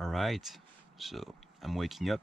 all right so i'm waking up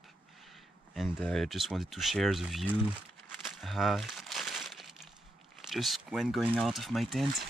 and i uh, just wanted to share the view uh, just when going out of my tent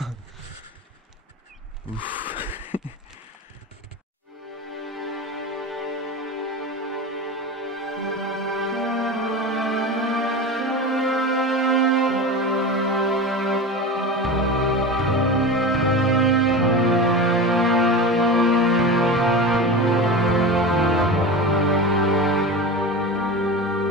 Oof.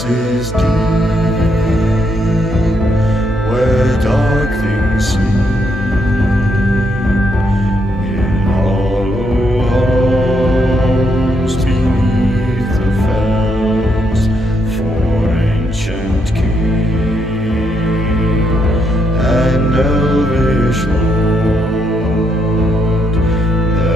is deep.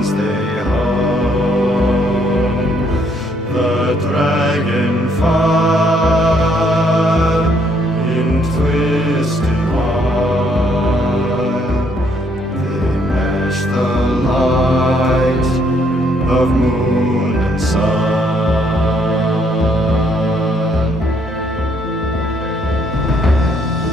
Wednesday.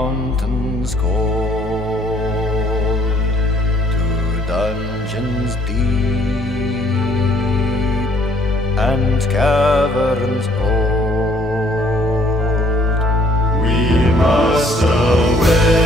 mountains cold to dungeons deep and caverns old. We must away.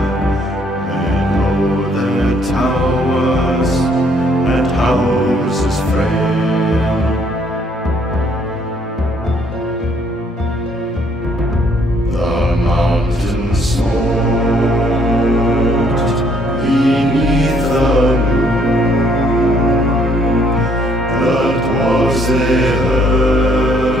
Heard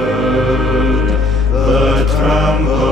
the tramp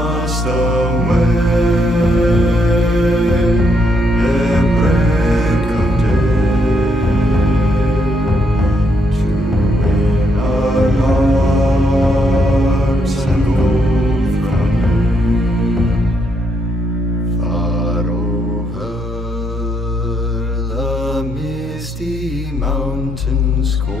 mountains cold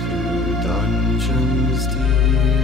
through dungeons deep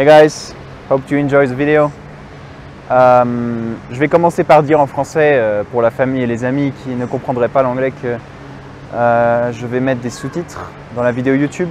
Hey guys, hope you enjoy the video. Euh, je vais commencer par dire en français euh, pour la famille et les amis qui ne comprendraient pas l'anglais que euh, je vais mettre des sous-titres dans la vidéo YouTube.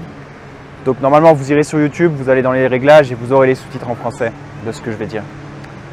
Donc normalement vous irez sur YouTube, vous allez dans les réglages et vous aurez les sous-titres en français de ce que je vais dire.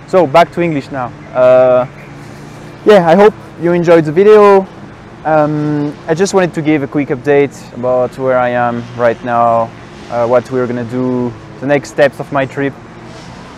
So back to English now. Uh, yeah, I hope you enjoyed the video. Um, I just wanted to give a quick update about where I am right now, uh, what we're gonna do, the next steps of my trip.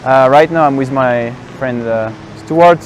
Uh, right now I'm with my friend uh, Stuart,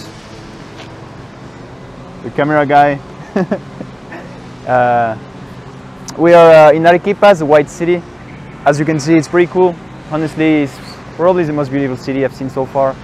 the camera guy. Uh, we are uh, in Arequipa, the white city. As you can see, it's pretty cool. Honestly, it's probably the most beautiful city I've seen so far.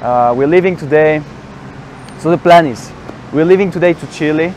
Uh, we're leaving today. So the plan is, we're leaving today to Chile.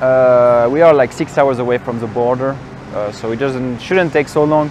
Uh, we are like six hours away from the border, so it doesn't shouldn't take so long.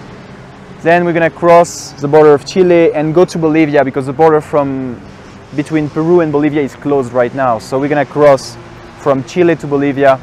Then we're gonna cross the border of Chile and go to Bolivia because the border from between Peru and Bolivia is closed right now. So we're gonna cross from Chile to Bolivia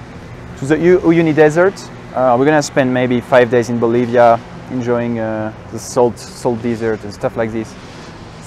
to the Uyuni Desert. Uh, we're gonna spend maybe five days in Bolivia, enjoying uh, the salt salt desert and stuff like this.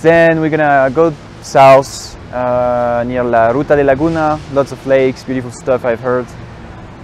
Then we're gonna go south uh, near La Ruta de Laguna, lots of lakes, beautiful stuff I've heard.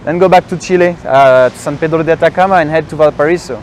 Then go back to Chile, uh, to San Pedro de Atacama, and head to Valparaiso.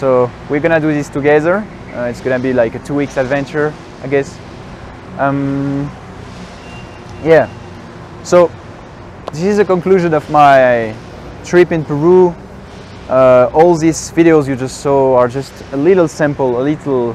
So we're gonna do this together. Uh, it's gonna be like a two weeks adventure, I guess. Um, yeah. So this is the conclusion of my trip in Peru. Uh, all these videos you just saw are just a little sample, a little,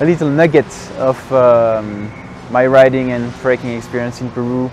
a little nugget of um, my riding and trekking experience in Peru.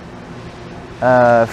Uh,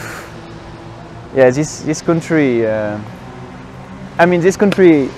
yeah, this this country. Uh, I mean, this country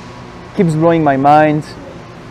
keeps blowing my mind.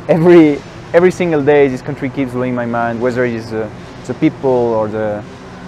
Every every single day, this country keeps blowing my mind. Whether it is uh, the people or the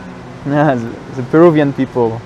the, the Peruvian people.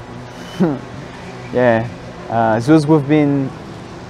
yeah, uh, those who've been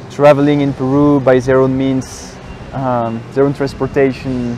traveling in Peru by their own means, um, their own transportation,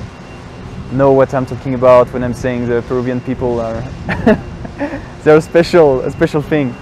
know what I'm talking about when I'm saying the Peruvian people are they're a special a special thing.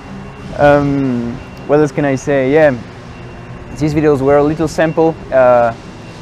Um, what else can I say? Yeah, these videos were a little sample. Uh,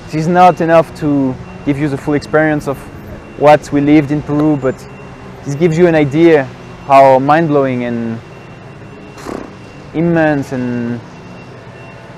this is not enough to give you the full experience of what we lived in Peru, but this gives you an idea how mind-blowing and immense and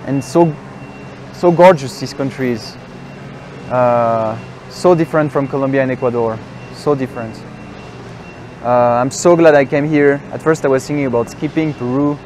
and so so gorgeous this country is. Uh, so different from Colombia and Ecuador. So different. Uh, I'm so glad I came here. At first I was thinking about skipping Peru.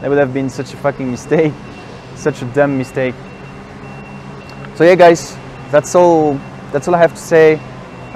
That would have been such a fucking mistake. Such a dumb mistake. So yeah guys, that's all that's all I have to say.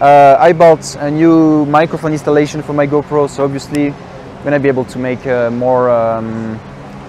Uh, I bought a new microphone installation for my GoPro, so obviously I'm gonna be able to make uh, more um,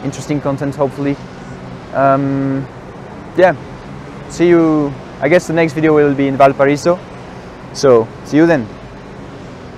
interesting content hopefully. Um, yeah, see you. I guess the next video will be in Valparaiso. So see you then.